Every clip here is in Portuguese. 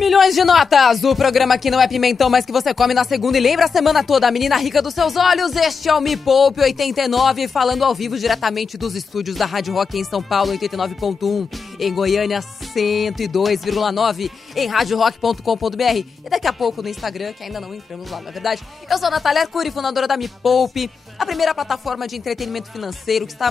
O Milhões de Notas, o programa que não é pimentão, mas que você come na segunda e lembra a semana toda a menina rica dos seus olhos. Este é o Me Poupe 89, falando ao vivo diretamente dos estúdios da Rádio Rock em São Paulo, 89.1, em Goiânia, 102,9, em radiorock.com.br e daqui a pouco no Instagram, que ainda não entramos lá, na verdade. Eu sou a Natália Arcuri, fundadora da Me Poupe, a primeira plataforma de entretenimento financeiro que está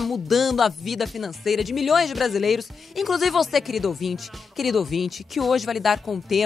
mudando a vida financeira de milhões de brasileiros, inclusive você, querido ouvinte, querido ouvinte, que hoje vai lidar com um tema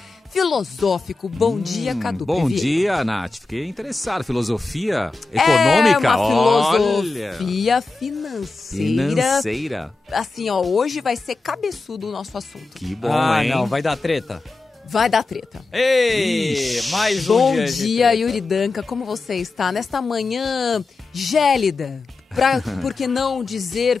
filosófico. Bom dia, Cadu. Hum, Bom dia, Nath. Fiquei interessado. Filosofia É econômica? uma Olha. filosofia financeira. Financeira. Assim, ó, hoje vai ser cabeçudo o nosso assunto. Que bom, ah, hein? não, vai dar treta. Vai dar treta. Ei, Ixi. mais um Bom dia. de dia, treta. Yuri Danca. Como você está nesta manhã gélida? Pra, por que não dizer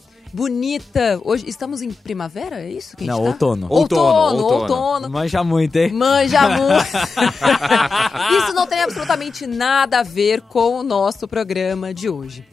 bonita? Hoje estamos em primavera, é isso que a gente Não, tá? outono. Outono, Outono, outono. outono. Manja muito, hein? Manja muito. Isso não tem absolutamente nada a ver com o nosso programa de hoje.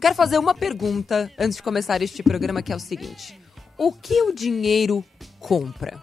Quero fazer uma pergunta antes de começar este programa, que é o seguinte: O que o dinheiro compra?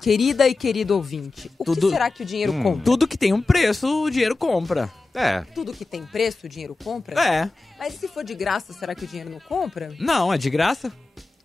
Querida e querido ouvinte, o que Tudo- será que o dinheiro compra? Tudo que tem um preço, o dinheiro compra. É. Tudo que tem preço, o dinheiro compra? É. Mas e se for de graça, será que o dinheiro não compra? Não, é de graça.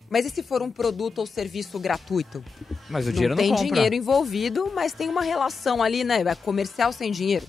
Mas e se for um produto ou serviço gratuito? Mas o dinheiro não, tem compra. dinheiro envolvido, mas tem uma relação ali, né? É comercial sem dinheiro.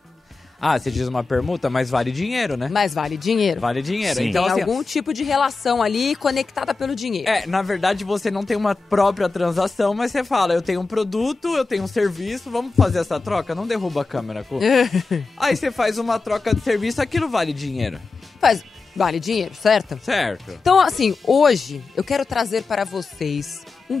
Ah, você diz uma permuta, mas vale dinheiro, né? Mas vale dinheiro. Vale dinheiro. Sim. Então, tem assim, algum tipo de relação ali conectada pelo dinheiro. É, na verdade você não tem uma própria transação, mas você fala, eu tenho um produto, eu tenho um serviço, vamos fazer essa troca? Não derruba a câmera, Cu. Aí você faz uma troca de serviço, aquilo vale dinheiro. Faz, vale dinheiro, certo? Certo. Então, assim, hoje eu quero trazer para vocês um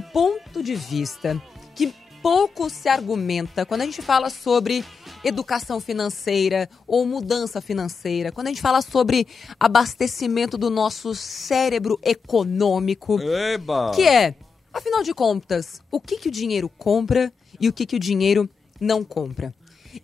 ponto de vista que pouco se argumenta quando a gente fala sobre educação financeira ou mudança financeira, quando a gente fala sobre abastecimento do nosso cérebro econômico. Eba! Que é, afinal de contas, o que, que o dinheiro compra e o que, que o dinheiro não compra.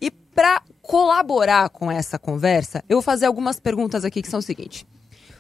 E para colaborar com essa conversa, eu vou fazer algumas perguntas aqui que são o seguinte.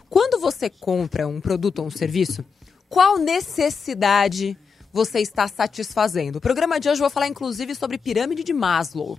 Quando você compra um produto ou um serviço, qual necessidade você está satisfazendo? O programa de hoje eu vou falar inclusive sobre pirâmide de Maslow.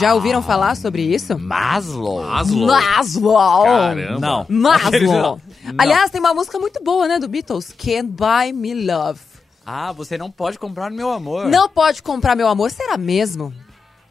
Já ouviram falar sobre isso? Maslow? Maslow. Maslow! Caramba. Não. Maslow! Não. Aliás, tem uma música muito boa, né, do Beatles, Can't Buy Me Love. Ah, você não pode comprar meu amor. Não pode comprar meu amor, será mesmo?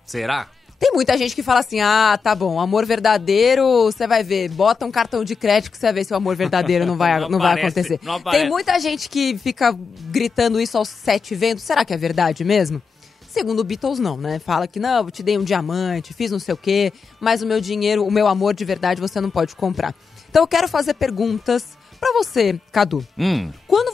Será? Tem muita gente que fala assim: ah, tá bom, amor verdadeiro, você vai ver, bota um cartão de crédito que você vai ver se o amor verdadeiro não vai, não Não vai aparece, acontecer. não. Tem muita gente que fica gritando isso aos sete ventos. Será que é verdade mesmo? Segundo o Beatles, não, né? Fala que não, eu te dei um diamante, fiz não sei o quê, mas o meu dinheiro, o meu amor de verdade você não pode comprar. Então eu quero fazer perguntas pra você, Cadu. Hum. Quando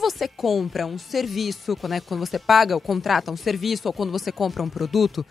você compra um serviço, quando, é- quando você paga ou contrata um serviço, ou quando você compra um produto,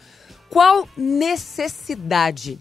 qual necessidade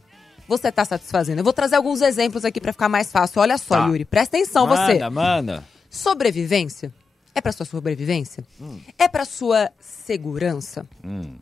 você está satisfazendo? Eu vou trazer alguns exemplos aqui para ficar mais fácil. Olha só, Tá. Yuri, presta atenção você. Manda, manda. Sobrevivência? É para sua sobrevivência? É para sua segurança? Hum.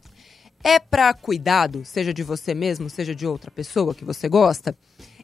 É para cuidado, seja de você mesmo, seja de outra pessoa que você gosta?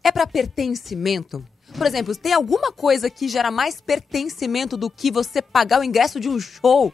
É para pertencimento? Por exemplo, tem alguma coisa que gera mais pertencimento do que você pagar o ingresso de um show?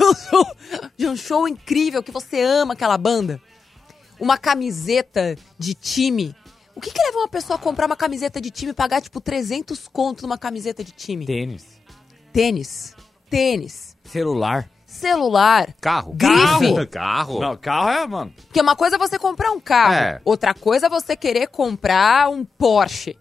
Um show- de um show incrível que você ama aquela banda? Uma camiseta de time? O que, que leva uma pessoa a comprar uma camiseta de time e pagar tipo 300 conto numa camiseta de time? Tênis. Tênis, tênis, Celular. celular, Carro. Grife. Carro. Não, carro é, mano. Porque uma coisa é você comprar um carro, É. outra coisa é você querer comprar um Porsche.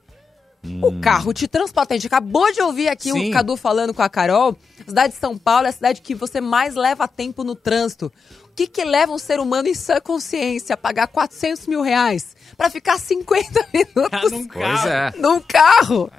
O carro te transporta. A gente acabou de ouvir aqui Sim. o Cadu falando com a Carol. A cidade de São Paulo é a cidade que você mais leva tempo no trânsito. O que, que leva um ser humano em sã consciência a pagar 400 mil reais pra ficar 50 minutos Num Pois é. num carro?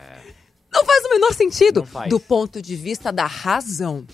Não faz o menor sentido. Do ponto de vista da razão,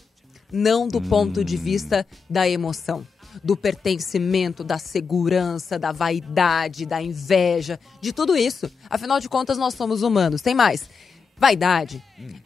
não do ponto de vista da emoção. Do pertencimento, da segurança, da vaidade, da inveja, de tudo isso. Afinal de contas, nós somos humanos. Tem mais. Vaidade,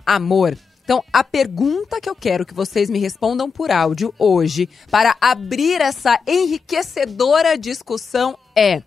amor. Então, a pergunta que eu quero que vocês me respondam por áudio hoje, para abrir essa enriquecedora discussão, é: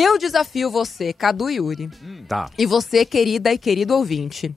Eu desafio você, Cadu Yuri, Tá. e você, querida e querido ouvinte,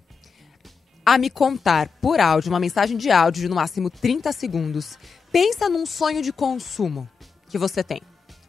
a me contar por áudio, uma mensagem de áudio de no máximo 30 segundos. Pensa num sonho de consumo que você tem.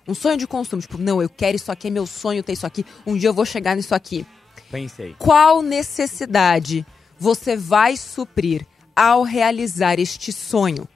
Um sonho de consumo, tipo, não, eu quero isso aqui, é meu sonho ter isso aqui, um dia eu vou chegar nisso aqui. Pensei. Qual necessidade você vai suprir ao realizar este sonho?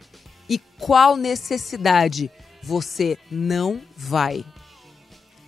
E qual necessidade você não vai?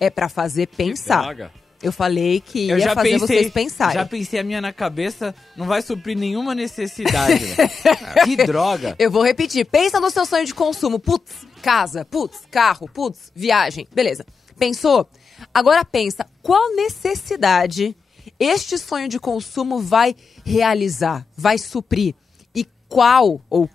É pra fazer pensar. Droga. Eu falei que Eu ia já fazer pensei, vocês pensarem. já pensei a minha na cabeça, não vai suprir nenhuma necessidade. velho. que droga. Eu vou repetir. Pensa no seu sonho de consumo. Putz, casa. Putz, carro. Putz, viagem. Beleza. Pensou? Agora pensa, qual necessidade este sonho de consumo vai realizar, vai suprir? E qual ou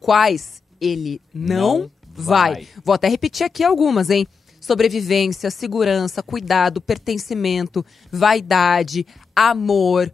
quais ele não, Não vai. vai. Vou até repetir aqui algumas, hein? Sobrevivência, segurança, cuidado, pertencimento, vaidade, amor.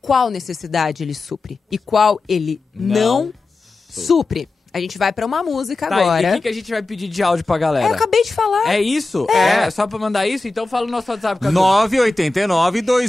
Qual necessidade ele supre? E qual ele não, Não supre? A gente vai pra uma música Tá, e o agora. que, que a gente vai pedir de áudio pra galera? É, eu acabei de falar. É isso? É. Só pra mandar isso? Então fala no nosso WhatsApp. Cadu. 989 Eu tenho uma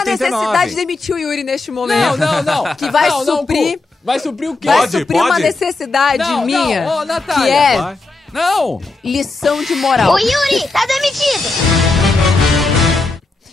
2159 necessidade de demitir o Yuri neste Não, momento. não, não. Que vai Não, não, suprir- Cu. Vai suprir o quê? Vai Pode, suprir uma pode? necessidade Não, não, minha. ô, Natália, que é vai. Não! lição de moral. O Yuri tá demitido.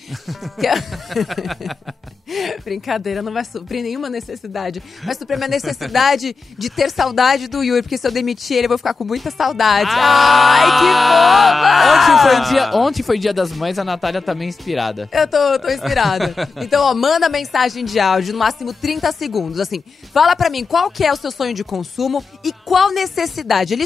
Brincadeira, não vai suprir nenhuma necessidade. Vai suprir a minha necessidade de ter saudade do Yuri, porque se eu demitir ele, eu vou ficar com muita saudade. Ai, que boba! Ontem foi, dia, ontem foi dia das mães, a Natália tá meio inspirada. Eu tô, tô inspirada. Então, ó, manda mensagem de áudio, no máximo 30 segundos. Assim, fala pra mim qual que é o seu sonho de consumo e qual necessidade ele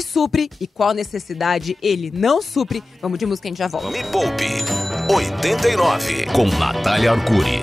supre e qual necessidade ele não supre. Vamos de música, a gente já volta. Me Poupe 89 com Natália Arcuri.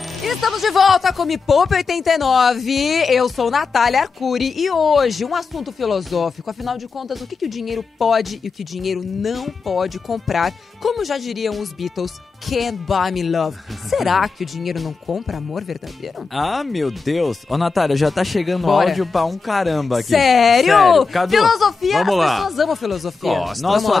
Estamos de volta com Me Poupe 89. Eu sou Natália Arcuri e hoje um assunto filosófico. Afinal de contas, o que, que o dinheiro pode e o que o dinheiro não pode comprar? Como já diriam os Beatles, can't buy me love. Será que o dinheiro não compra amor verdadeiro? Ah, meu Deus. Ô, Natália, já tá chegando Bora. áudio pra um caramba aqui. Sério? Cadu, filosofia, vamos as lá. pessoas amam filosofia. Gosto. Nosso Vamos lá.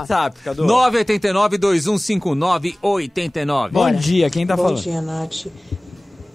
WhatsApp, Cadu. 989 2159 89. Bom dia, quem tá Bom falando? dia, Nath.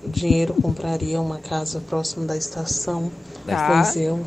O dinheiro compraria uma casa próximo da estação, Tá. pois eu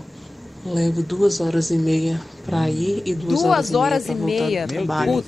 levo duas horas e meia para ir e duas, Duas horas, horas e meia. para voltar do trabalho.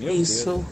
Isso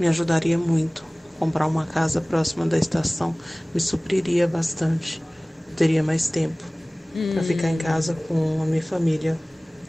me ajudaria muito. Comprar uma casa próxima da estação me supriria bastante. Teria mais tempo para ficar em casa com a minha família.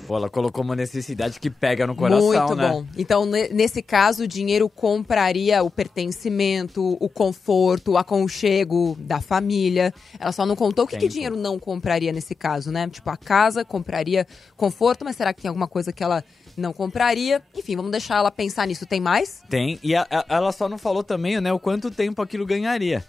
Pô, ela colocou uma necessidade que pega no coração, Muito né? bom. Então, ne- nesse caso, o dinheiro compraria o pertencimento, o conforto, o aconchego da família. Ela só não contou o que, que dinheiro não compraria nesse caso, né? Tipo, a casa compraria conforto, mas será que tem alguma coisa que ela não compraria? Enfim, vamos deixar ela pensar nisso. Tem mais? Tem. E a- a- ela só não falou também, né, o quanto tempo aquilo ganharia.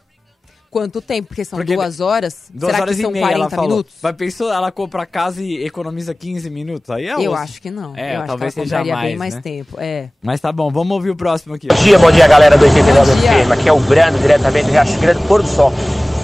Quanto tempo? Porque são Porque duas horas? Duas será horas que são e meia, 40 ela falou. minutos? Vai pensou, ela compra a casa e economiza 15 minutos. Aí é Eu osso. acho que não. É, Eu acho talvez que ela seja mais, bem mais né? tempo. É. Mas tá bom, vamos ouvir o próximo aqui. Bom dia, bom dia galera do 89 Bom dia. FM, aqui é o Brando, diretamente do Riacho Grande, Pôr do Sol.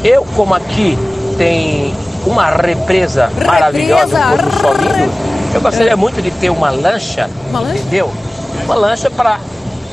Eu, como aqui tem uma represa, maravilhosa, um pôr do sol lindo, eu gostaria muito de ter uma lancha, Uma lancha? entendeu? Uma lancha para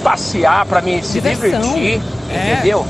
passear, para me se Diversão. divertir, É. entendeu?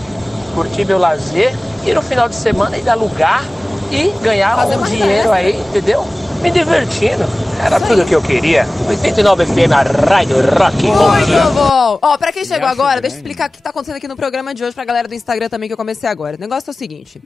Curtir meu lazer e no final de semana ir alugar e ganhar Fazer um dinheiro festa. aí, entendeu? Me divertindo. Era tudo o que eu queria. 89 FM, a Rádio Rock. Muito bom! Ó, pra quem chegou agora, Grande. deixa eu explicar o que tá acontecendo aqui no programa de hoje pra galera do Instagram também, que eu comecei agora. O negócio é o seguinte.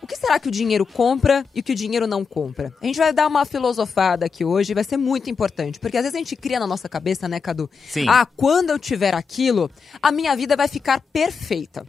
O que será que o dinheiro compra e o que o dinheiro não compra? A gente vai dar uma filosofada aqui hoje e vai ser muito importante. Porque às vezes a gente cria na nossa cabeça, né, Cadu? Sim. Ah, quando eu tiver aquilo, a minha vida vai ficar perfeita.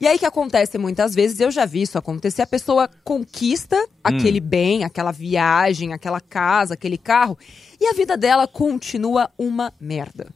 E aí que acontece muitas vezes, eu já vi isso acontecer, a pessoa conquista aquele bem, aquela viagem, aquela casa, aquele carro, e a vida dela continua uma merda.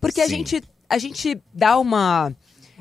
Porque a gente, a gente dá uma.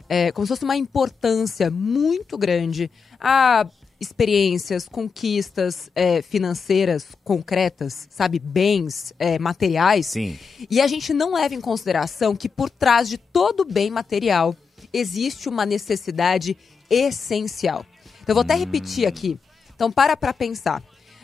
é, como se fosse uma importância muito grande a experiências, conquistas é, financeiras concretas, sabe? Bens, é, materiais. Sim. E a gente não leva em consideração que por trás de todo bem material existe uma necessidade essencial. Então, eu vou até repetir aqui. Então, para para pensar.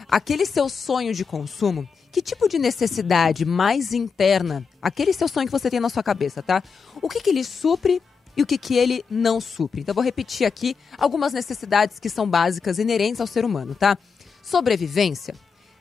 Aquele seu sonho de consumo Que tipo de necessidade mais interna, aquele seu sonho que você tem na sua cabeça, tá? O que, que ele supre e o que, que ele não supre? Então, vou repetir aqui algumas necessidades que são básicas inerentes ao ser humano, tá? Sobrevivência,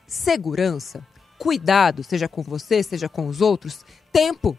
segurança, cuidado, seja com você, seja com os outros, tempo,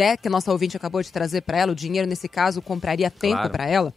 é que a nossa ouvinte acabou de trazer para ela, o dinheiro nesse caso compraria tempo Claro. para ela.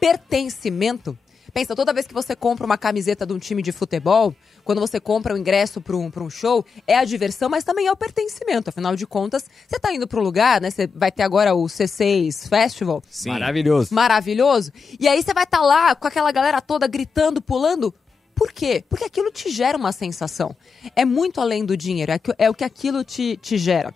Pertencimento. Pensa, toda vez que você compra uma camiseta de um time de futebol, quando você compra o ingresso para um, pra um show, é a diversão, mas também é o pertencimento. Afinal de contas, você tá indo para um lugar, né? Você vai ter agora o C6 Festival, Sim. Maravilhoso. maravilhoso. E aí você vai estar lá com aquela galera toda gritando, pulando. Por quê? Porque aquilo te gera uma sensação. É muito além do dinheiro, é, que- é o que aquilo te, te gera.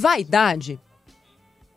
Vaidade.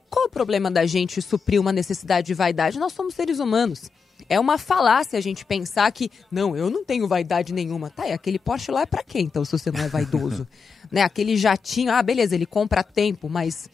Qual o problema da gente suprir uma necessidade de vaidade? Nós somos seres humanos. É uma falácia a gente pensar que, não, eu não tenho vaidade nenhuma. Tá, e aquele Porsche lá é pra quê, então, se você não é vaidoso? né? Aquele jatinho, ah, beleza, ele compra a tempo, mas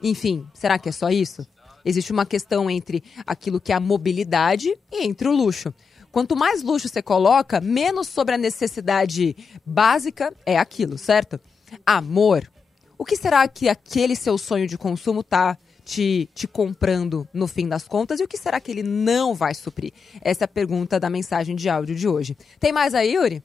enfim, será que é só isso? Existe uma questão entre aquilo que é a mobilidade e entre o luxo. Quanto mais luxo você coloca, menos sobre a necessidade básica é aquilo, certo? Amor. O que será que aquele seu sonho de consumo tá te, te comprando no fim das contas e o que será que ele não vai suprir? Essa é a pergunta da mensagem de áudio de hoje. Tem mais aí, Yuri?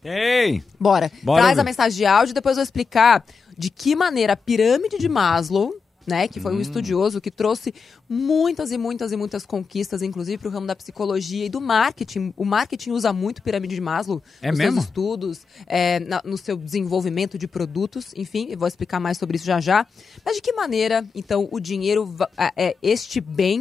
Ei! Bora. Bora Traz a mensagem de áudio, depois eu vou explicar de que maneira a pirâmide de Maslow, né, que Hum. foi um estudioso que trouxe muitas e muitas e muitas conquistas, inclusive para o ramo da psicologia e do marketing. O marketing usa muito pirâmide de Maslow É nos mesmo? seus estudos, é, na- no seu desenvolvimento de produtos, enfim, eu vou explicar mais sobre isso já já. Mas de que maneira, então, o dinheiro, va- é, este bem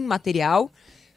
material,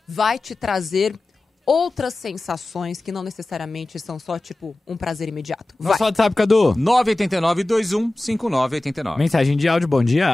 vai te trazer outras sensações que não necessariamente são só, tipo, um prazer imediato. Vai. Nosso WhatsApp, Cadu. 989-21-5989. Mensagem de áudio, bom dia.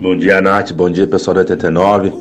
Bom dia, Nath. Bom dia, pessoal da 89.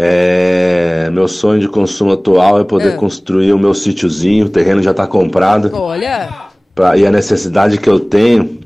É, meu sonho de consumo atual é poder É. construir o meu sítiozinho. O terreno já está comprado. Olha, Pra- e a necessidade que eu tenho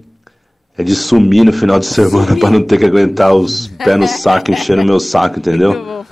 é de sumir no final de semana para não ter que aguentar os pés no saco, enchendo o meu saco, entendeu?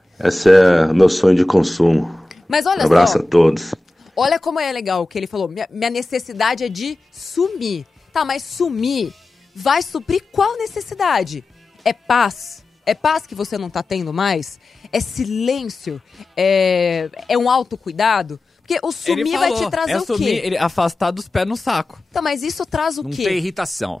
Esse é o meu sonho de consumo. Mas Um olha abraço só, a todos. olha como é legal o que ele falou. Minha, minha necessidade é de sumir. Tá, mas sumir vai suprir qual necessidade? É paz? É paz que você não tá tendo mais? É silêncio? É, é um autocuidado? Porque o sumir Ele vai falou, te trazer é o sumir, quê? Ele afastar dos pés no saco. Tá, mas isso traz o Não quê? tem irritação.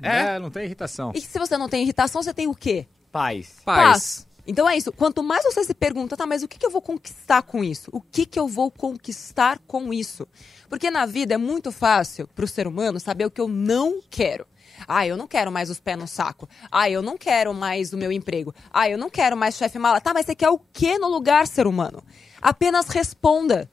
É, não tem irritação. E se você não tem irritação, você tem o quê? Paz. Paz. Então é isso. Quanto mais você se pergunta, tá, mas o que, que eu vou conquistar com isso? O que, que eu vou conquistar com isso? Porque na vida é muito fácil pro ser humano saber o que eu não quero. Ah, eu não quero mais os pés no saco. Ah, eu não quero mais o meu emprego. Ah, eu não quero mais chefe mala. Tá, mas você quer o que no lugar, ser humano? Apenas responda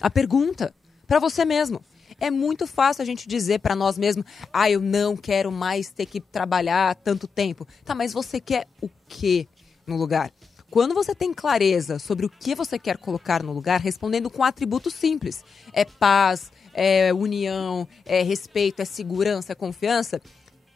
a pergunta para você mesmo. É muito fácil a gente dizer para nós mesmos: "Ah, eu não quero mais ter que trabalhar tanto tempo". Tá, mas você quer o quê no lugar? Quando você tem clareza sobre o que você quer colocar no lugar, respondendo com atributos simples, é paz, é união, é respeito, é segurança, é confiança,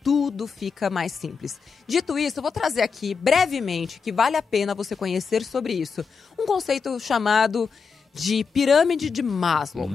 tudo fica mais simples. Dito isso, eu vou trazer aqui brevemente, que vale a pena você conhecer sobre isso, um conceito chamado de pirâmide de Maslow.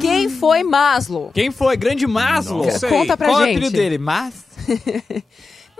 Quem foi Maslow? Quem foi? Grande Maslow. Conta pra Qual é o gente. apelido dele? Mas?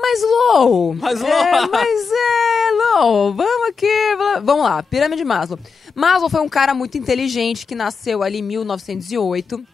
Maslow. Maslow. É, mas é, Low. Vamos aqui. Vamos lá, pirâmide de Maslow. Maslow foi um cara muito inteligente que nasceu ali em 1908.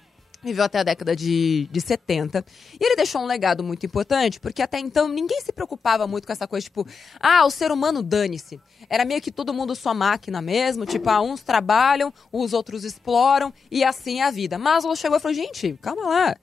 Viveu até a década de, de 70. E ele deixou um legado muito importante, porque até então ninguém se preocupava muito com essa coisa, tipo, ah, o ser humano dane-se. Era meio que todo mundo sua máquina mesmo, tipo, ah, uns trabalham, os outros exploram, e assim é a vida. Maslow chegou e falou, gente, calma lá.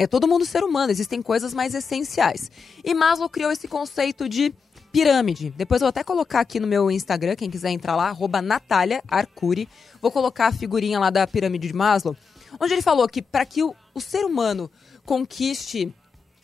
É todo mundo ser humano, existem coisas mais essenciais. E Maslow criou esse conceito de pirâmide. Depois eu vou até colocar aqui no meu Instagram, quem quiser entrar lá, arroba Natália Arcuri. Vou colocar a figurinha lá da pirâmide de Maslow, onde ele falou que para que o, o ser humano conquiste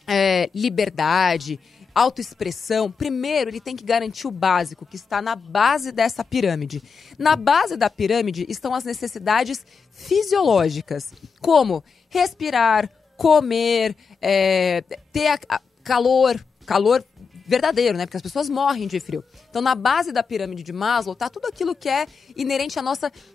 é, liberdade, autoexpressão, primeiro ele tem que garantir o básico, que está na base dessa pirâmide. Na base da pirâmide estão as necessidades fisiológicas, como respirar, comer, é, ter a- a- calor, calor verdadeiro, né? Porque as pessoas morrem de frio. Então, na base da pirâmide de Maslow, tá tudo aquilo que é inerente à nossa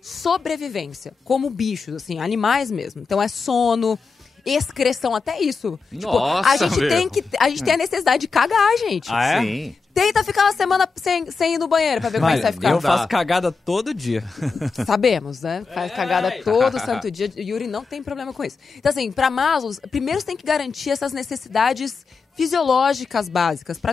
sobrevivência, como bichos, assim, animais mesmo. Então, é sono, excreção, até isso. tipo, Nossa, a gente meu. tem que. A gente tem a necessidade de cagar, gente. Ah, é? Sim. Tenta ficar uma semana sem, sem ir no banheiro pra ver como é que Mas você vai eu ficar. faço cagada todo dia. Sabemos, né? Faz cagada todo santo dia. Yuri não tem problema com isso. Então, assim, pra Maslow, primeiro você tem que garantir essas necessidades fisiológicas básicas, pra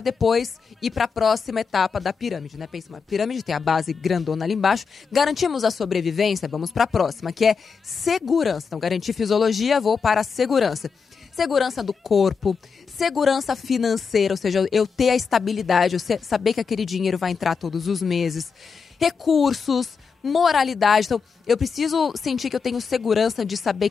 depois ir pra próxima etapa da pirâmide, né? Pensa, uma pirâmide tem a base grandona ali embaixo. Garantimos a sobrevivência, vamos pra próxima, que é segurança. Então, garantir fisiologia, vou para a segurança. Segurança do corpo, segurança financeira, ou seja, eu ter a estabilidade, eu saber que aquele dinheiro vai entrar todos os meses. Recursos, moralidade. Então, eu preciso sentir que eu tenho segurança de saber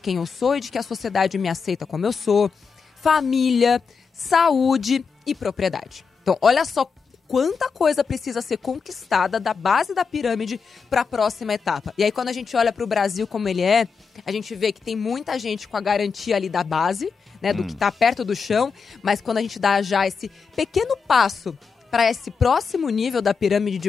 quem eu sou e de que a sociedade me aceita como eu sou. Família, saúde e propriedade. Então, olha só quanta coisa precisa ser conquistada da base da pirâmide para a próxima etapa. E aí, quando a gente olha para o Brasil como ele é, a gente vê que tem muita gente com a garantia ali da base, né, do que está perto do chão, mas quando a gente dá já esse pequeno passo para esse próximo nível da pirâmide de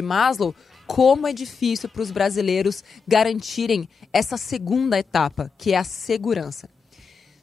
Maslow, como é difícil para os brasileiros garantirem essa segunda etapa, que é a segurança.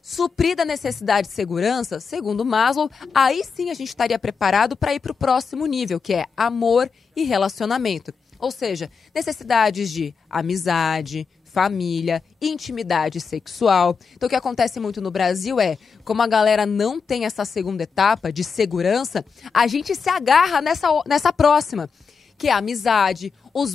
Suprida a necessidade de segurança, segundo Maslow, aí sim a gente estaria preparado para ir para o próximo nível, que é amor e relacionamento. Ou seja, necessidades de amizade, família, intimidade sexual. Então, o que acontece muito no Brasil é, como a galera não tem essa segunda etapa de segurança, a gente se agarra nessa, nessa próxima, que é a amizade, os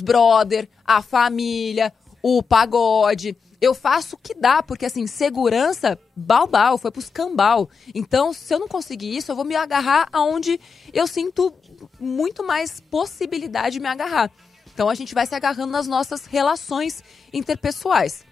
brother, a família, o pagode. Eu faço o que dá, porque assim, segurança, balbal, foi pros cambal. Então, se eu não conseguir isso, eu vou me agarrar aonde eu sinto muito mais possibilidade de me agarrar. Então, a gente vai se agarrando nas nossas relações interpessoais.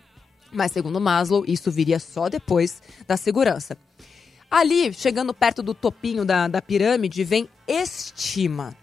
Mas, segundo Maslow, isso viria só depois da segurança. Ali, chegando perto do topinho da, da pirâmide, vem estima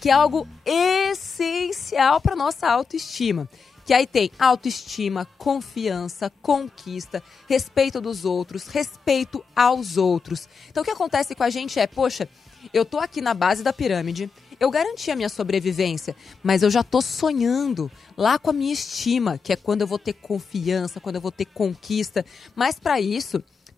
que é algo essencial para nossa autoestima. Que aí tem autoestima, confiança, conquista, respeito dos outros, respeito aos outros. Então o que acontece com a gente é, poxa, eu tô aqui na base da pirâmide, eu garanti a minha sobrevivência, mas eu já tô sonhando lá com a minha estima, que é quando eu vou ter confiança, quando eu vou ter conquista. Mas para isso,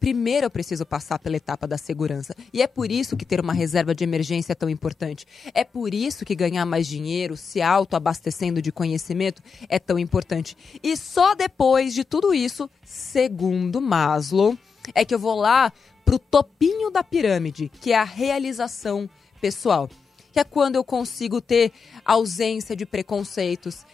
Primeiro eu preciso passar pela etapa da segurança. E é por isso que ter uma reserva de emergência é tão importante. É por isso que ganhar mais dinheiro, se autoabastecendo de conhecimento, é tão importante. E só depois de tudo isso, segundo Maslow, é que eu vou lá pro topinho da pirâmide, que é a realização pessoal que é quando eu consigo ter ausência de preconceitos.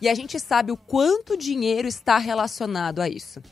E a gente sabe o quanto dinheiro está relacionado a isso.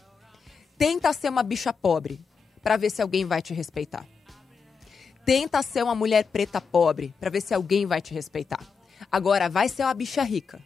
Tenta ser uma bicha pobre para ver se alguém vai te respeitar. Tenta ser uma mulher preta pobre para ver se alguém vai te respeitar. Agora vai ser uma bicha rica.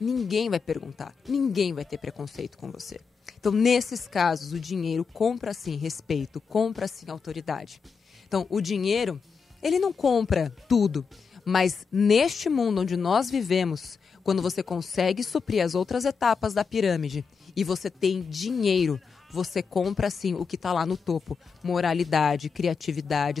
Ninguém vai perguntar, ninguém vai ter preconceito com você. Então, nesses casos, o dinheiro compra sim respeito, compra sim autoridade. Então, o dinheiro, ele não compra tudo, mas neste mundo onde nós vivemos, quando você consegue suprir as outras etapas da pirâmide e você tem dinheiro, você compra sim o que está lá no topo: moralidade, criatividade,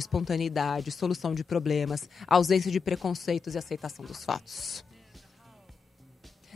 espontaneidade, solução de problemas, ausência de preconceitos e aceitação dos fatos.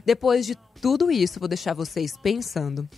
Depois de tudo isso, vou deixar vocês pensando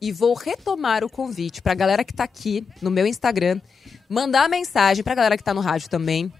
e vou retomar o convite para a galera que está aqui no meu Instagram, mandar a mensagem para a galera que está no rádio também,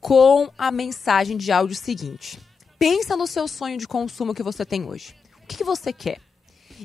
com a mensagem de áudio seguinte: pensa no seu sonho de consumo que você tem hoje. O que, que você quer?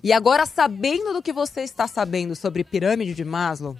E agora, sabendo do que você está sabendo sobre pirâmide de Maslow,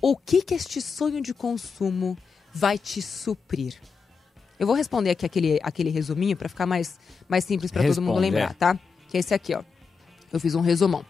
o que, que este sonho de consumo vai te suprir? Eu vou responder aqui aquele, aquele resuminho para ficar mais, mais simples para todo mundo lembrar, é. tá? Que é esse aqui, ó. Eu fiz um resumão.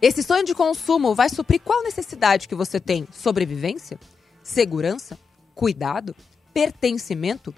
Esse sonho de consumo vai suprir qual necessidade que você tem? Sobrevivência? Segurança? Cuidado? Pertencimento?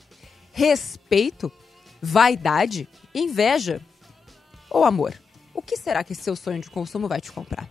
Respeito? Vaidade? Inveja? Ou amor? O que será que esse seu sonho de consumo vai te comprar?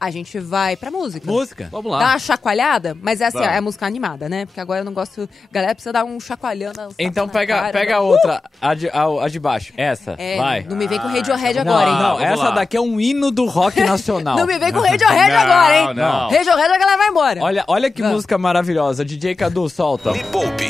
A gente vai pra música. Música. Vamos Dá lá. uma chacoalhada, mas essa Vamos. é a música animada, né? Porque agora eu não gosto. Galera precisa dar um chacoalhando. uns Então na pega, cara, pega dá- a outra, a de, a, a de baixo. Essa, É, vai. não me vem com Radiohead vamos agora, lá. hein? Não, vamos essa lá. daqui é um hino do rock nacional. Não me vem com Radiohead Não, agora, hein? não. Radiohead a galera vai embora. Olha, olha que Não. música maravilhosa. DJ Cadu, solta. Me Poupe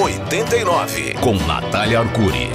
89 com Natália Arcuri.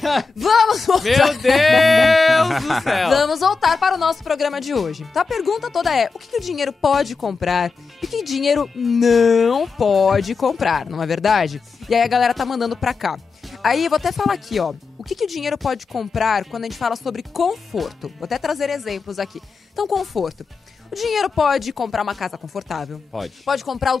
Vamos voltar. Meu Deus do céu! Vamos voltar para o nosso programa de hoje. Então a pergunta toda é: o que, que o dinheiro pode comprar e o que o dinheiro não pode comprar, não é verdade? E aí a galera tá mandando pra cá. Aí eu vou até falar aqui, ó. O que, que o dinheiro pode comprar quando a gente fala sobre conforto? Vou até trazer exemplos aqui. Então, conforto. O dinheiro pode comprar uma casa confortável. Pode. Pode comprar o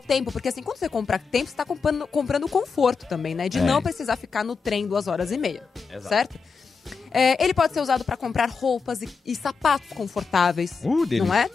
tempo, porque assim, quando você compra tempo, você tá comprando, comprando conforto também, né? De É. não precisar ficar no trem duas horas e meia. Exato. Certo? É, ele pode ser usado para comprar roupas e, e sapatos confortáveis. Uh, delícia. não é?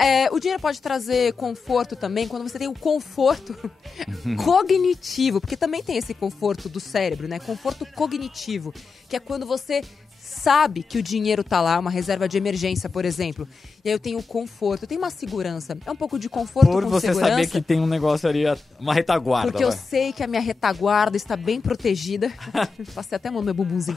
É, o dinheiro pode trazer conforto também quando você tem o conforto cognitivo, porque também tem esse conforto do cérebro, né? Conforto cognitivo, que é quando você sabe que o dinheiro tá lá, uma reserva de emergência, por exemplo. E aí eu tenho conforto, eu tenho uma segurança. É um pouco de conforto Por com você segurança. saber que tem um negócio ali, uma retaguarda. Porque eu vai. sei que a minha retaguarda está bem protegida. Passei até a mão no meu bumbumzinho.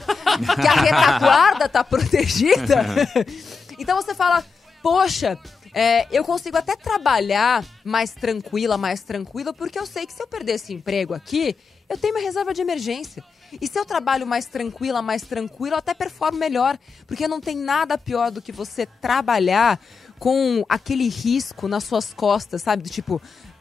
que a retaguarda está protegida. então você fala, poxa, é, eu consigo até trabalhar mais tranquila, mais tranquila, porque eu sei que se eu perder esse emprego aqui, eu tenho minha reserva de emergência. E se eu trabalho mais tranquila, mais tranquila, eu até performo melhor. Porque não tem nada pior do que você trabalhar com aquele risco nas suas costas, sabe? Do tipo,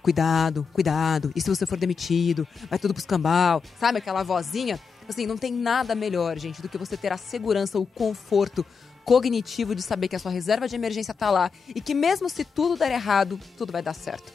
cuidado, cuidado. E se você for demitido, vai tudo pro escambau. Sabe aquela vozinha? Assim, não tem nada melhor, gente, do que você ter a segurança, o conforto cognitivo de saber que a sua reserva de emergência tá lá e que mesmo se tudo der errado, tudo vai dar certo.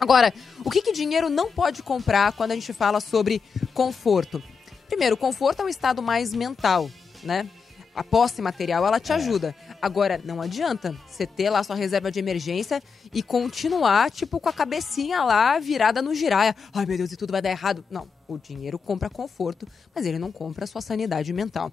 Agora, o que, que dinheiro não pode comprar quando a gente fala sobre conforto? Primeiro, conforto é um estado mais mental, né? A posse material, ela te ajuda. Agora, não adianta você ter lá sua reserva de emergência e continuar, tipo, com a cabecinha lá virada no giraia. Ai, meu Deus, e tudo vai dar errado. Não, o dinheiro compra conforto, mas ele não compra a sua sanidade mental.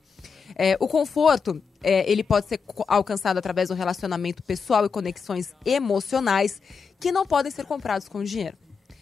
É, o conforto, é, ele pode ser alcançado através do relacionamento pessoal e conexões emocionais que não podem ser comprados com dinheiro.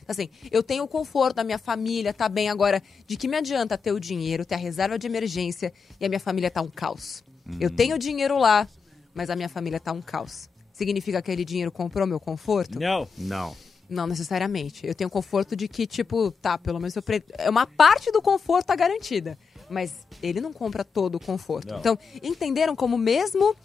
Assim, eu tenho o conforto da minha família, tá bem. Agora, de que me adianta ter o dinheiro, ter a reserva de emergência e a minha família tá um caos? Eu tenho dinheiro lá, mas a minha família tá um caos. Significa que aquele dinheiro comprou meu conforto? Não. Não. Não necessariamente. Eu tenho conforto de que, tipo, tá, pelo menos eu pre... é uma parte do conforto tá garantida. Mas ele não compra todo o conforto. Não. Então, entenderam como mesmo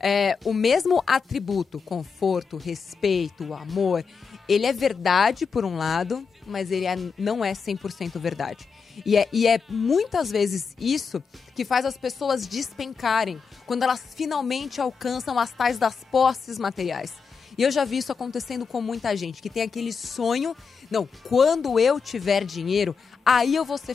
é, o mesmo atributo, conforto, respeito, amor, ele é verdade por um lado, mas ele é- não é 100% verdade. E é, e é muitas vezes isso que faz as pessoas despencarem quando elas finalmente alcançam as tais das posses materiais. E eu já vi isso acontecendo com muita gente, que tem aquele sonho, não, quando eu tiver dinheiro, aí eu vou ser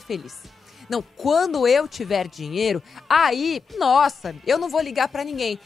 feliz. Não, quando eu tiver dinheiro, aí, nossa, eu não vou ligar pra ninguém.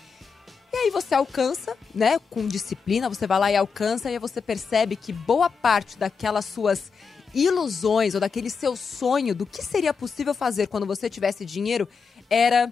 E aí você alcança, né, com disciplina, você vai lá e alcança e aí você percebe que boa parte daquelas suas ilusões ou daquele seu sonho do que seria possível fazer quando você tivesse dinheiro era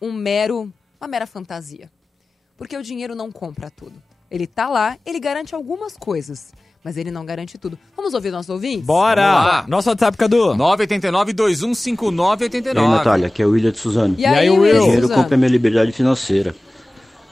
um mero, uma mera fantasia. Porque o dinheiro não compra tudo. Ele tá lá, ele garante algumas coisas, mas ele não garante tudo. Vamos ouvir nossos ouvintes? Bora! Nosso WhatsApp, Cadu. 989-2159-89. E aí, Natália, aqui é o William de Suzano. E aí, aí, Will, Will? Dinheiro Suzano? compra minha liberdade financeira.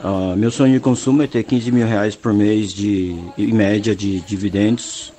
Ah, meu sonho de consumo é ter 15 mil reais por mês de, em média de dividendos.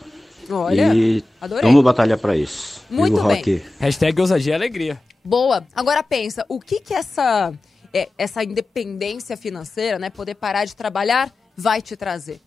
Olha, e adorei. vamos batalhar para isso. Muito Viva o bem. rock. Hashtag ousadia e alegria. Boa. Agora pensa, o que que essa é, essa independência financeira, né, poder parar de trabalhar, vai te trazer?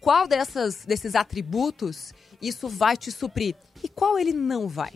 Qual dessas desses atributos isso vai te suprir e qual ele não vai?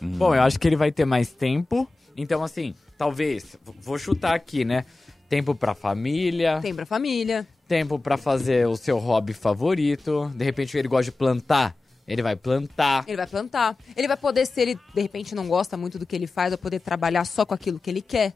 Bom, eu acho que ele vai ter mais tempo. Então, assim, talvez, vou chutar aqui, né? Tempo pra família, Tem pra família, tempo pra fazer o seu hobby favorito. De repente ele gosta de plantar, ele vai plantar. ele vai plantar, ele vai poder se ele de repente não gosta muito do que ele faz, vai poder trabalhar só com aquilo que ele quer.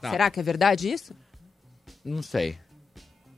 Tá. Será que é verdade isso? Não sei.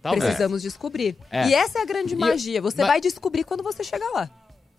Talvez. Precisamos descobrir. É. E essa é a grande E- magia. Você mas- vai descobrir quando você chegar lá.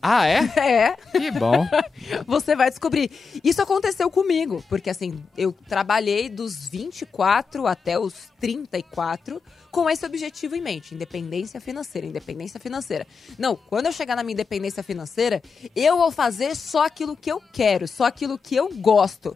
Ah, é? É. Que bom. Você vai descobrir. Isso aconteceu comigo, porque assim, eu trabalhei dos 24 até os 34 com esse objetivo em mente, independência financeira, independência financeira. Não, quando eu chegar na minha independência financeira, eu vou fazer só aquilo que eu quero, só aquilo que eu gosto.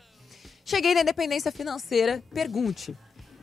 Cheguei na independência financeira, pergunte.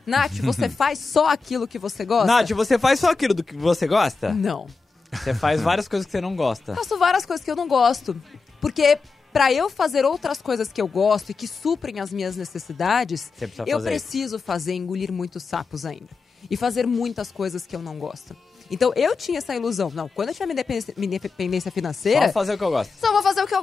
Nath, você faz só aquilo que você gosta? Nath, você faz só aquilo do que você gosta? Não. Você faz várias coisas que você não gosta. Faço várias coisas que eu não gosto. Porque pra eu fazer outras coisas que eu gosto e que suprem as minhas necessidades, eu fazer preciso fazer engolir muitos sapos ainda. E fazer muitas coisas que eu não gosto. Então eu tinha essa ilusão. Não, quando eu tiver minha independência, minha independência financeira, Só fazer o que eu gosto. só vou fazer o que eu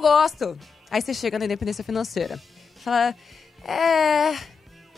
gosto. Aí você chega na independência financeira. Fala, é.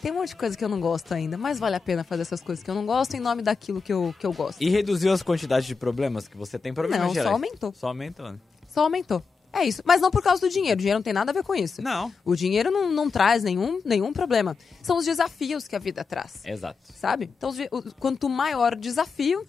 Tem um monte de coisa que eu não gosto ainda, mas vale a pena fazer essas coisas que eu não gosto em nome daquilo que eu, que eu gosto. E reduziu as quantidades de problemas que você tem problemas Não, só gerais. aumentou. Só aumentou, né? Só aumentou. É isso. Mas não por causa do dinheiro. O dinheiro não tem nada a ver com isso. Não. O dinheiro não, não traz nenhum, nenhum problema. São os desafios que a vida traz. Exato. Sabe? Então, os vi- o- quanto maior o desafio,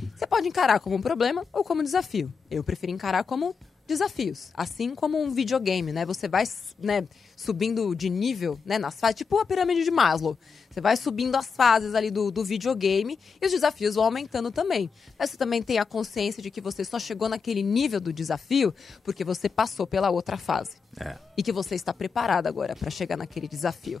você pode encarar como um problema ou como desafio. Eu prefiro encarar como desafios. Assim como um videogame, né? Você vai né, subindo de nível né, nas fases, tipo a pirâmide de Maslow. Você vai subindo as fases ali do, do videogame e os desafios vão aumentando também. Mas você também tem a consciência de que você só chegou naquele nível do desafio porque você passou pela outra fase. É. E que você está preparado agora para chegar naquele desafio.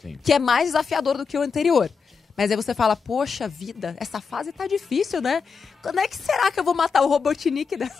Sim. Que é mais desafiador do que o anterior. Mas aí você fala, poxa vida, essa fase tá difícil, né? Quando é que será que eu vou matar o Robotnik dessa?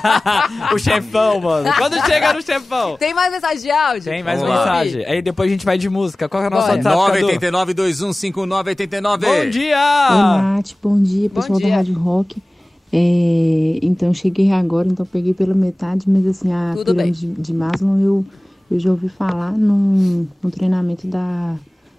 o chefão, mano. Quando chega no chefão. Tem mais mensagem de áudio? Tem mais Vamos lá. mensagem. Aí depois a gente vai de música. Qual que é o nosso. WhatsApp, Cadu? 989-215989. Bom dia! Oi, Nath, bom dia, Bom pessoal dia. da Rádio Rock. É, então, cheguei agora, então peguei pela metade, mas assim, a Tudo bem. pirâmide de, de Maslow eu, eu já ouvi falar num, num treinamento da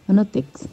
Anatex.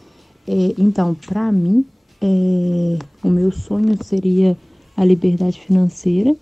É, então, para mim, é, o meu sonho seria a liberdade financeira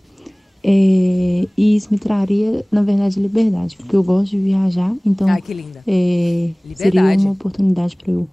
é, e isso me traria, na verdade, liberdade, porque eu gosto de viajar, então Ai, que linda. é, seria uma oportunidade para eu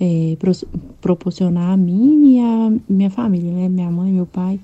é, pros- proporcionar a mim e a minha família, né? Minha mãe, meu pai.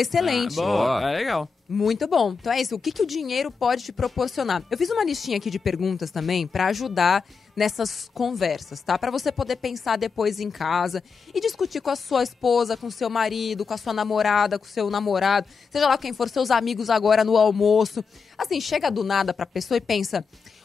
Excelente. Boa, é legal. Muito bom. Então é isso. O que, que o dinheiro pode te proporcionar? Eu fiz uma listinha aqui de perguntas também pra ajudar nessas conversas, tá? Pra você poder pensar depois em casa e discutir com a sua esposa, com o seu marido, com a sua namorada, com o seu namorado, seja lá quem for, seus amigos agora no almoço. Assim, chega do nada pra pessoa e pensa: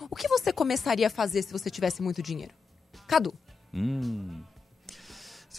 o que você começaria a fazer se você tivesse muito dinheiro? Cadu.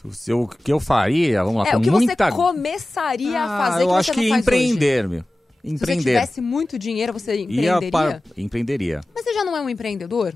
Se o seu- o que eu faria, vamos lá, É, com o que muita... você começaria a Ah, fazer eu que acho você que faz hoje? empreender, meu. Se você Empreender. tivesse muito dinheiro, você Ia empreenderia? para... Empreenderia. Mas você já não é um empreendedor?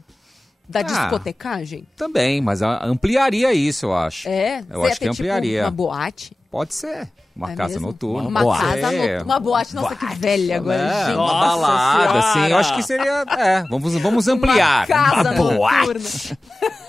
Da Ah. discotecagem? Também, mas ampliaria isso, eu acho. É? Eu acho que tipo, ampliaria. uma boate? Pode ser. Uma É casa mesmo? noturna. Uma pode casa noturna. Uma boate. Nossa, que velha agora, É, gente. uma Nossa balada, Senhora! assim. Eu acho que seria. É, vamos, vamos ampliar. Uma casa uma boate. noturna.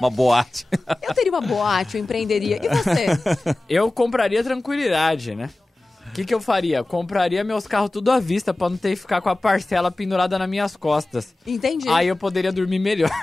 Uma boate. Eu teria uma boate, eu empreenderia. E você? Eu compraria tranquilidade, né? O que, que eu faria? Compraria meus carros tudo à vista pra não ter que ficar com a parcela pendurada nas minhas costas. Entendi. Aí eu poderia dormir melhor.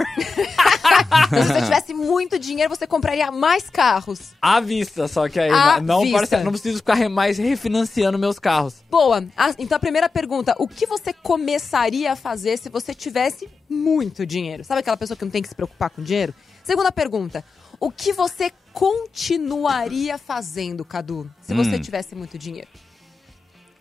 Se você tivesse muito dinheiro, você compraria mais carros. à vista, só que aí À não, vista. parcela, não preciso ficar mais refinanciando meus carros. Boa. Ah, Então, a primeira pergunta. O que você começaria a fazer se você tivesse muito dinheiro? Sabe aquela pessoa que não tem que se preocupar com dinheiro? Segunda pergunta. O que você continuaria fazendo, Cadu, se você Hum. tivesse muito dinheiro?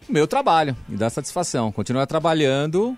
Meu trabalho. Me dá satisfação. Continuar trabalhando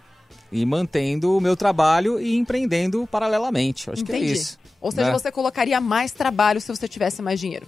e mantendo o meu trabalho e empreendendo paralelamente. Acho que é Entendi. isso. Ou seja, né? você colocaria mais trabalho se você tivesse mais dinheiro.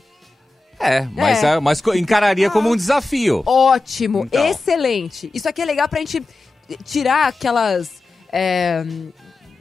É, mas, É. é, mas encararia como um desafio. Ótimo, Então. excelente. Isso aqui é legal pra gente tirar aquelas. é,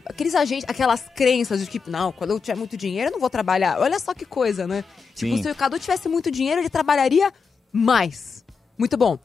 aqueles agentes, aquelas crenças de que, não, quando eu tiver muito dinheiro, eu não vou trabalhar. Olha só que coisa, né? Tipo, Sim. se o Cadu tivesse muito dinheiro, ele trabalharia mais. Muito bom.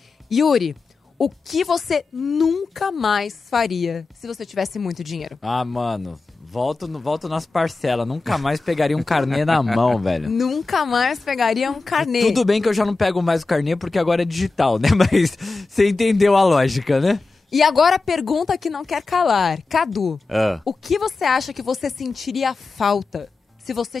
Yuri, o que você nunca mais faria se você tivesse muito dinheiro? Ah, mano, volto, no- volto nas parcelas. Nunca mais pegaria um carnê na mão, velho. Nunca mais pegaria um carnê. Tudo bem que eu já não pego mais o carnê porque agora é digital, né? Mas você entendeu a lógica, né? E agora a pergunta que não quer calar. Cadu, Ah. o que você acha que você sentiria falta se você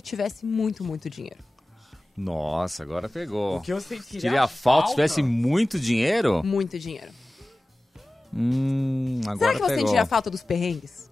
tivesse muito, muito dinheiro? Nossa, agora pegou. que eu sentiria Seria falta se tivesse muito dinheiro? Muito dinheiro. Hum, agora Será que você pegou. sentiria falta dos perrengues?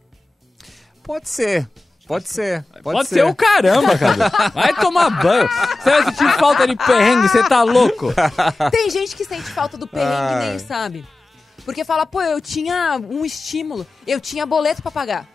Pode ser. Pode ser. Pode, Pode, ser. o caramba, cara. Vai tomar banho. Você vai sentir falta de perrengue, você tá louco? Tem gente que sente falta do perrengue e nem sabe. Porque fala, pô, eu tinha um estímulo, eu tinha boleto pra pagar.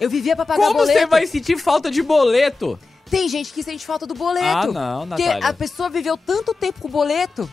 Eu vivia pra pagar Como boleto. você vai sentir falta de boleto? Tem gente que sente falta do boleto. Ah, não, Porque Natália. a pessoa viveu tanto tempo com o boleto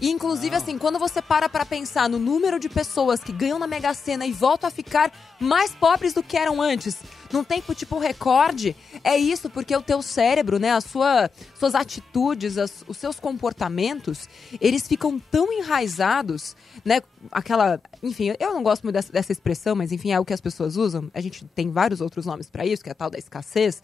E, inclusive, assim, quando você para pra pensar no número de pessoas que ganham na Mega Sena e voltam a ficar mais pobres do que eram antes, num tempo tipo recorde, é isso, porque o teu cérebro, né, a sua, suas atitudes, as- os seus comportamentos, eles ficam tão enraizados, né, aquela, enfim, eu não gosto muito dessa, dessa expressão, mas enfim, é o que as pessoas usam. A gente tem vários outros nomes pra isso, que é a tal da escassez,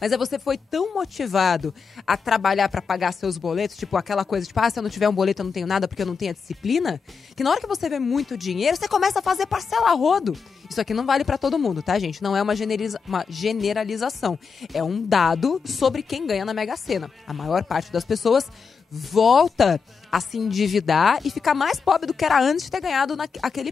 mas é você foi tão motivado a trabalhar pra pagar seus boletos, tipo aquela coisa, tipo, ah, se eu não tiver um boleto eu não tenho nada porque eu não tenho a disciplina, que na hora que você vê muito dinheiro, você começa a fazer parcela rodo. Isso aqui não vale pra todo mundo, tá, gente? Não é uma, generaliza- uma generalização. É um dado sobre quem ganha na Mega Sena. A maior parte das pessoas volta a se endividar e ficar mais pobre do que era antes de ter ganhado na- aquele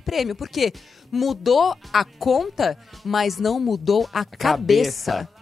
prêmio. Porque mudou a conta, mas não mudou a, cabeça. cabeça.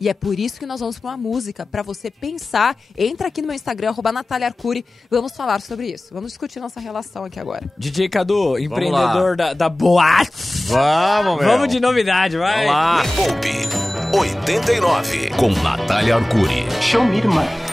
E é por isso que nós vamos pra uma música, pra você pensar. Entra aqui no meu Instagram, arroba Natália Arcuri. Vamos falar sobre isso. Vamos discutir nossa relação aqui agora. DJ Cadu, empreendedor da, da boate. Vamos, meu. Vamos de novidade, vai. Vamos lá. Me Poupe 89 com Natália Arcuri. Show me, irmã.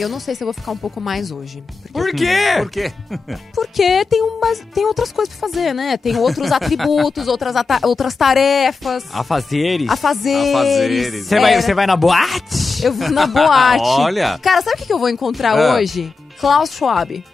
Eu não sei se eu vou ficar um pouco mais hoje. Por quê? Por quê? Porque tem, umas, tem outras coisas pra fazer, né? Tem outros atributos, outras, ata- outras tarefas. Afazeres. A fazer. Afazeres. Você vai, você vai na boate? Eu vou na boate. Olha. Cara, sabe o que eu vou encontrar Ah. hoje? Klaus Schwab.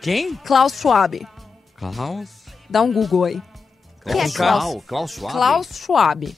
Quem? Klaus Schwab. Klaus. Dá um Google aí. Quem é Klaus? Klaus, Klaus Schwab? Klaus Schwab.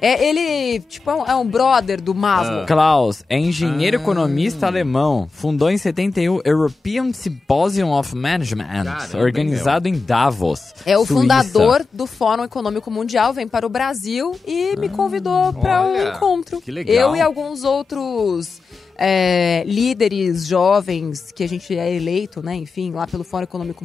É, ele, tipo, é um, é um brother do Maslow. Klaus é engenheiro economista alemão. Fundou em 71 European Symposium of Management, Caramba, organizado em Davos. É o Suíça. fundador do Fórum Econômico Mundial, vem para o Brasil e me convidou para um encontro. que legal. Eu e alguns outros é, líderes jovens que a gente é eleito, né, enfim, lá pelo Fórum Econômico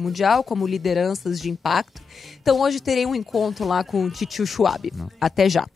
Mundial, como lideranças de impacto. Então hoje terei um encontro lá com o Titio Schwab. Até já.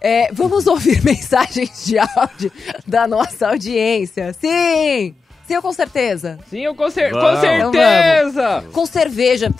É, vamos ouvir mensagens de áudio da nossa audiência. Sim! Sim, eu com certeza. Sim, eu com, cer- com certeza! Com cerveja.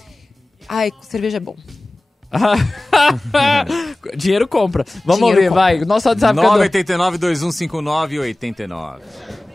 Ai, com cerveja é bom. Dinheiro compra. Vamos Dinheiro ver, compra. vai. Nosso WhatsApp, Cadu. 989 2159 89.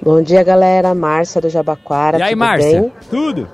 Bom dia, galera. Márcia do Jabaquara. E aí, tudo Márcia? bem? Tudo.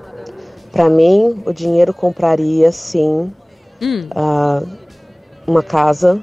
Pra mim, o dinheiro compraria, sim, Hum. ah, uma casa.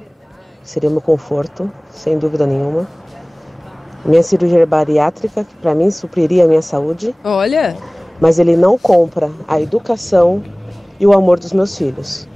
Seria o meu conforto, sem dúvida nenhuma. Minha cirurgia bariátrica, que pra mim supriria a minha saúde. Olha. Mas ele não compra a educação e o amor dos meus filhos.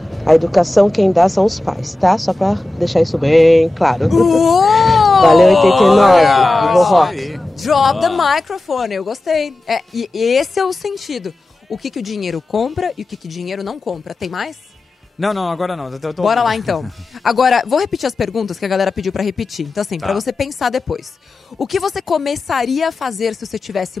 A educação quem dá são os pais, tá? Só pra deixar isso bem claro. Valeu, 89. Vivo rock. Drop the microphone, eu gostei. É, e esse é o sentido. O que, que o dinheiro compra e o que, que o dinheiro não compra. Tem mais? Não, não, agora não. Eu tô- Bora lá então. Agora, vou repetir as perguntas que a galera pediu pra repetir. Então, assim, Tá. pra você pensar depois. O que você começaria a fazer se você tivesse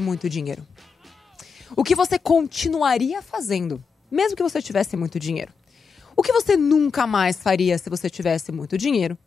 muito dinheiro? O que você continuaria fazendo, mesmo que você tivesse muito dinheiro? O que você nunca mais faria se você tivesse muito dinheiro?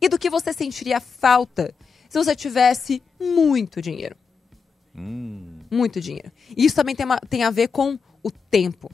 E do que você sentiria falta se você tivesse muito dinheiro? Muito dinheiro. E isso também tem, uma- tem a ver com o tempo.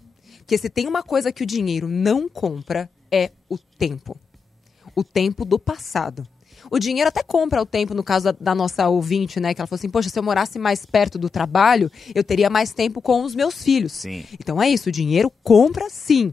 Porque se tem uma coisa que o dinheiro não compra, é o tempo. O tempo do passado. O dinheiro até compra o tempo, no caso da, da nossa ouvinte, né? Que ela falou assim: Poxa, se eu morasse mais perto do trabalho, eu teria mais tempo com os meus filhos. Sim. Então é isso, o dinheiro compra sim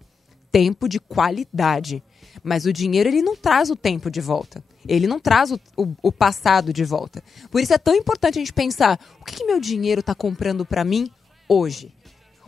tempo de qualidade. Mas o dinheiro, ele não traz o tempo de volta. Ele não traz o, o- o passado de volta. Por isso é tão importante a gente pensar: o que, que meu dinheiro está comprando para mim hoje?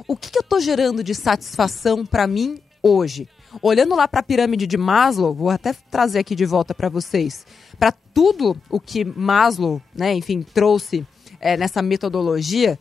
O que, que eu estou gerando de satisfação para mim hoje? Olhando lá para a pirâmide de Maslow, vou até trazer aqui de volta para vocês, para tudo o que Maslow, né, enfim, trouxe é, nessa metodologia,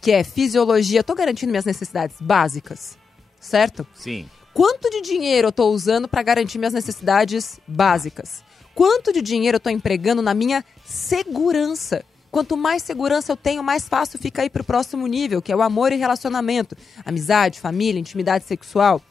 que é fisiologia, estou garantindo minhas necessidades básicas, certo? Sim. Quanto de dinheiro eu estou usando para garantir minhas necessidades básicas? Quanto de dinheiro eu estou empregando na minha segurança? Quanto mais segurança eu tenho, mais fácil fica ir para o próximo nível, que é o amor e relacionamento. Amizade, família, intimidade sexual.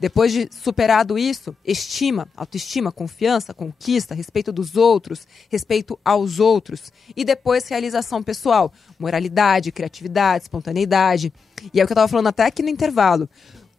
Depois de superado isso, estima, autoestima, confiança, conquista, respeito dos outros, respeito aos outros. E depois realização pessoal, moralidade, criatividade, espontaneidade. E é o que eu estava falando até aqui no intervalo.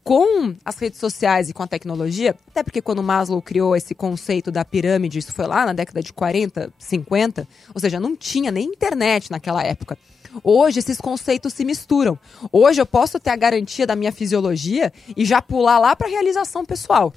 Com as redes sociais e com a tecnologia, até porque quando Maslow criou esse conceito da pirâmide, isso foi lá na década de 40, 50, ou seja, não tinha nem internet naquela época. Hoje esses conceitos se misturam. Hoje eu posso ter a garantia da minha fisiologia e já pular lá para realização pessoal.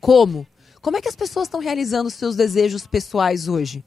Como? Como é que as pessoas estão realizando seus desejos pessoais hoje?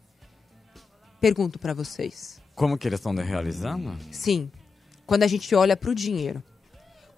Pergunto para vocês. Como que eles estão realizando? Sim, quando a gente olha para o dinheiro.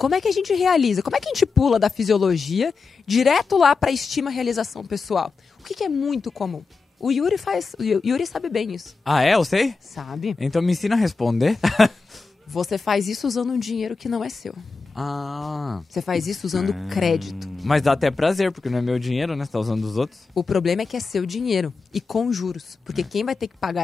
Como é que a gente realiza? Como é que a gente pula da fisiologia direto lá para estima realização pessoal? O que, que é muito comum? O Yuri faz. O Yuri sabe bem isso. Ah, é? Eu sei? Sabe. Então me ensina a responder. Você faz isso usando um dinheiro que não é seu. ah. Você faz isso usando crédito. Mas dá até prazer, porque não é meu dinheiro, né? Você tá usando dos outros. O problema é que é seu dinheiro e com juros. Porque quem vai ter que pagar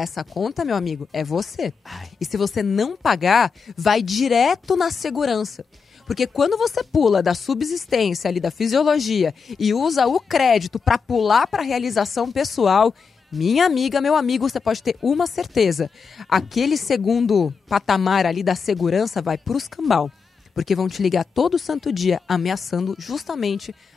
essa conta, meu amigo, é você. E se você não pagar, vai direto na segurança. Porque quando você pula da subsistência ali da fisiologia e usa o crédito para pular para realização pessoal, minha amiga, meu amigo, você pode ter uma certeza. Aquele segundo patamar ali da segurança vai pro escambau. Porque vão te ligar todo santo dia ameaçando justamente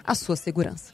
a sua segurança.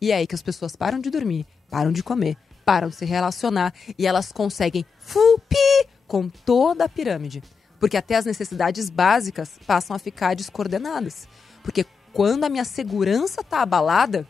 E é aí que as pessoas param de dormir, param de comer, param de se relacionar e elas conseguem fupi com toda a pirâmide. Porque até as necessidades básicas passam a ficar descoordenadas. Porque quando a minha segurança está abalada,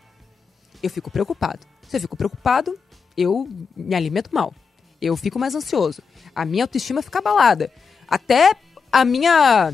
eu fico preocupado. Se eu fico preocupado, eu me alimento mal. Eu fico mais ansioso. A minha autoestima fica abalada. Até a minha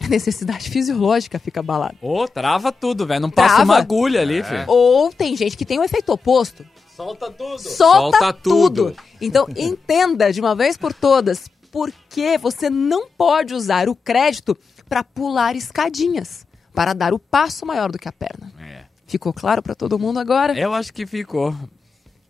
necessidade fisiológica fica abalada. Ô, trava tudo, velho. Não passa Trava? uma agulha ali, filho. Ou tem gente que tem o efeito oposto. Solta tudo. Solta, Solta tudo. tudo. Então, entenda de uma vez por todas por que você não pode usar o crédito para pular escadinhas, para dar o passo maior do que a perna. É. Ficou claro para todo mundo agora? Eu acho que ficou.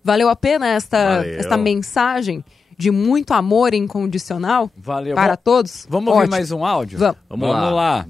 Valeu a pena esta, Valeu. esta mensagem de muito amor incondicional Valeu. para todos? Vamos ouvir Ótimo. mais um áudio? Vamos. Vamos Vamos lá. lá.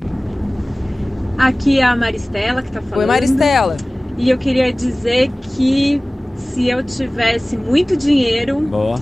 Aqui é a Maristela que tá falando. Oi, Maristela. E eu queria dizer que se eu tivesse muito dinheiro, Boa.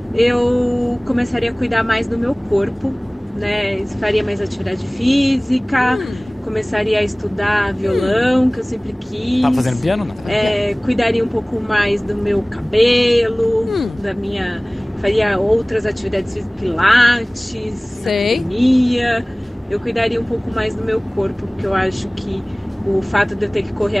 Eu começaria a cuidar mais do meu corpo, né? Faria mais atividade física, Hum. começaria a estudar violão, que eu sempre quis. Tá fazendo piano, não? É, cuidaria um pouco mais do meu cabelo, Hum. da minha. Faria outras atividades físicas, pilates, Sei. academia. Eu cuidaria um pouco mais do meu corpo, porque eu acho que o fato de eu ter que correr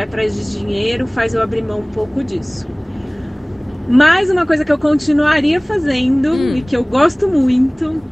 atrás de dinheiro faz eu abrir mão um pouco disso. Mas uma coisa que eu continuaria fazendo Hum. e que eu gosto muito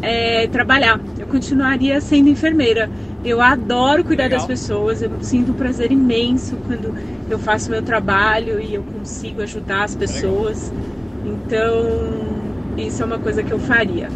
é trabalhar. Eu continuaria sendo enfermeira. Eu adoro cuidar Legal. das pessoas, eu sinto um prazer imenso quando eu faço meu trabalho e eu consigo ajudar as pessoas. Então, isso é uma coisa que eu faria.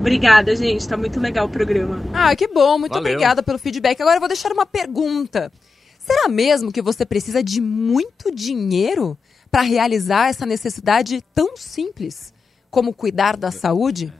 Obrigada, gente. Tá muito legal o programa. Ah, que bom. Muito Valeu. obrigada pelo feedback. Agora eu vou deixar uma pergunta. Será mesmo que você precisa de muito dinheiro para realizar essa necessidade tão simples como cuidar da saúde?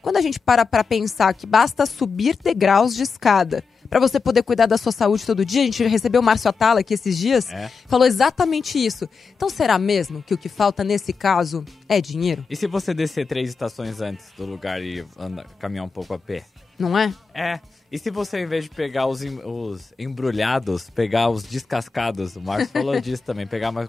Quando a gente para para pensar que basta subir degraus de escada para você poder cuidar da sua saúde todo dia, a gente recebeu o Márcio Atala aqui esses dias, É. falou exatamente isso. Então será mesmo que o que falta nesse caso é dinheiro? E se você descer três estações antes do lugar e andar, caminhar um pouco a pé? Não é? É. E se você, ao invés de pegar os, em- os embrulhados, pegar os descascados? O Marcos falou disso também, pegar mais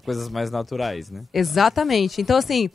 coisas mais naturais, né? Exatamente. Então, assim,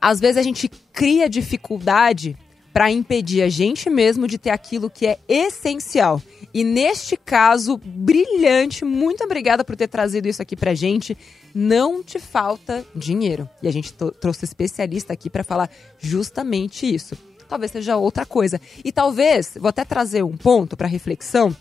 às vezes a gente cria dificuldade para impedir a gente mesmo de ter aquilo que é essencial. E neste caso, brilhante, muito obrigada por ter trazido isso aqui pra gente. Não te falta dinheiro. E a gente trouxe especialista aqui para falar justamente isso. Talvez seja outra coisa. E talvez, vou até trazer um ponto para reflexão,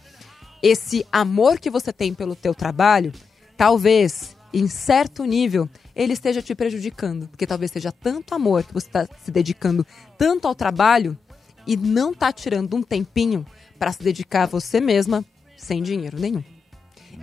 esse amor que você tem pelo teu trabalho, talvez, em certo nível, ele esteja te prejudicando. Porque talvez seja tanto amor que você está se dedicando tanto ao trabalho e não está tirando um tempinho para se dedicar a você mesma sem dinheiro nenhum.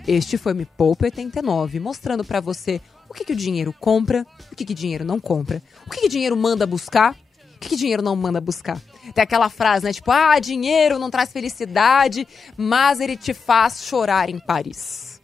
Este foi Me Poupa 89, mostrando para você o que, que o dinheiro compra, o que, que dinheiro não compra, o que, que dinheiro manda buscar, o que, que dinheiro não manda buscar. Tem aquela frase, né? Tipo, ah, dinheiro não traz felicidade, mas ele te faz chorar em Paris.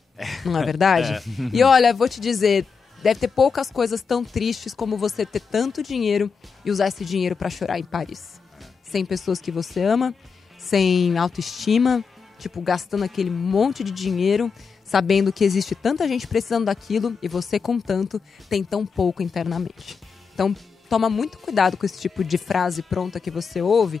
Não é verdade? E olha, vou te dizer, deve ter poucas coisas tão tristes como você ter tanto dinheiro e usar esse dinheiro para chorar em Paris. Sem pessoas que você ama, sem autoestima, tipo, gastando aquele monte de dinheiro, sabendo que existe tanta gente precisando daquilo e você, com tanto, tem tão pouco internamente. Então, toma muito cuidado com esse tipo de frase pronta que você ouve,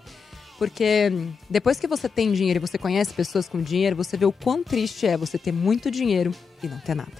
porque depois que você tem dinheiro e você conhece pessoas com dinheiro, você vê o quão triste é você ter muito dinheiro e não ter nada.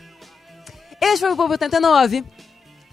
Este foi o Povo 89,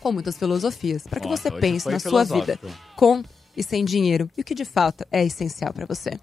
com muitas filosofias, para que você pense na sua vida com e sem dinheiro e o que de fato é essencial para você.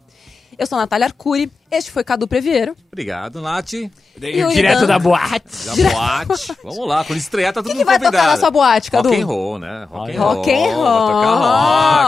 Eu sou a Natália Arcuri, este foi Cadu Previero. Obrigado, Nath. Direto da boate. Da boate. Vamos lá, quando estrear tá todo que mundo vai tocar convidado. na sua boate, Cadu? Rock and roll, né? Rock and Rock and Vai roll. tocar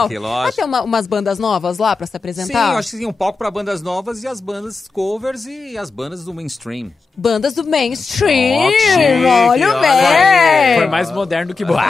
rock, Vai lógico. ter uma- umas bandas novas lá pra se Sim, apresentar? eu acho que tem um palco pra bandas novas e as bandas covers e as bandas do mainstream. Bandas do mainstream. Rock olha olha bem. Foi mais moderno que boate.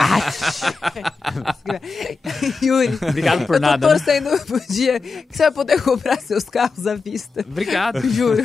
Yuri, Obrigado por eu tô nada, né? torcendo pro dia que você vai poder comprar seus carros à vista. Obrigado. Juro.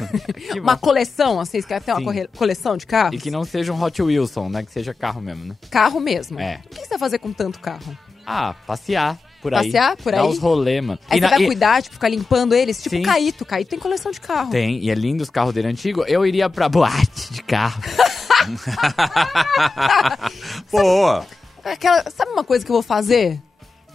Que uma coleção, assim, você quer ter uma Sim. coleção de carros? E que não seja um Hot Wilson, né? Que seja carro mesmo, né? Carro mesmo. É. O que você vai fazer com tanto carro? Ah, passear por aí. Passear por Dar aí? os rolê, mano. Aí E você na- vai e- cuidar, tipo, ficar limpando eles? Tipo Sim. o Caíto. Caíto tem coleção de carro. Tem, e é lindo os carros dele antigo. Eu iria pra boate de carro. Boa! Aquela, sabe uma coisa que eu vou fazer?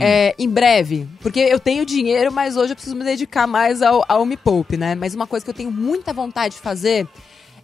É, em breve. Porque eu tenho dinheiro, mas hoje eu preciso me dedicar mais ao, ao Me Poupe, né? Mas uma coisa que eu tenho muita vontade de fazer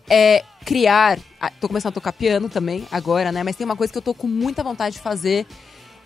é criar. Tô começando a tocar piano também agora, né? Mas tem uma coisa que eu tô com muita vontade de fazer: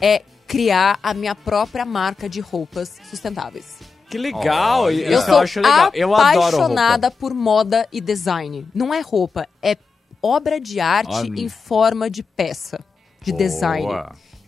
é criar a minha própria marca de roupas sustentáveis. Que legal! Isso Eu eu, sou acho legal. Eu apaixonada por moda e design. Não é roupa, é obra de arte Olha. em forma de peça, de Boa. design.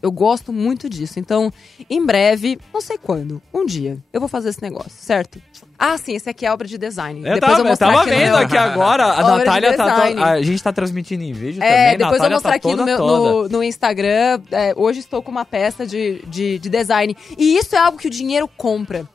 Eu gosto muito disso. Então, em breve, não sei quando, um dia, eu vou fazer esse negócio, certo? Ah, sim, esse aqui é obra de design. Eu Depois tava, eu vou eu mostrar tava aqui no vendo meu- aqui agora, a Obra de Natália tá. A gente tá transmitindo em vídeo É, também. depois eu Natália vou mostrar tá aqui no, toda, meu, toda. no, no Instagram. É, hoje estou com uma peça de, de, de design. E isso é algo que o dinheiro compra.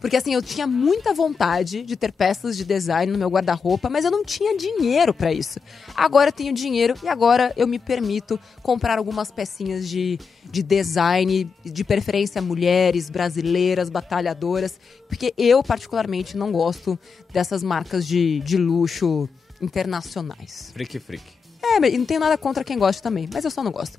Porque assim, eu tinha muita vontade de ter peças de design no meu guarda-roupa, mas eu não tinha dinheiro pra isso. Agora eu tenho dinheiro e agora eu me permito comprar algumas pecinhas de, de design, de preferência mulheres, brasileiras, batalhadoras, porque eu particularmente não gosto dessas marcas de, de luxo internacionais. Freak, freak. É, mas não tenho nada contra quem gosta também, mas eu só não gosto.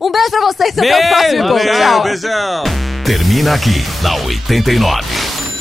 Um beijo pra vocês, até o próximo Tchau. beijão! Termina aqui na 89.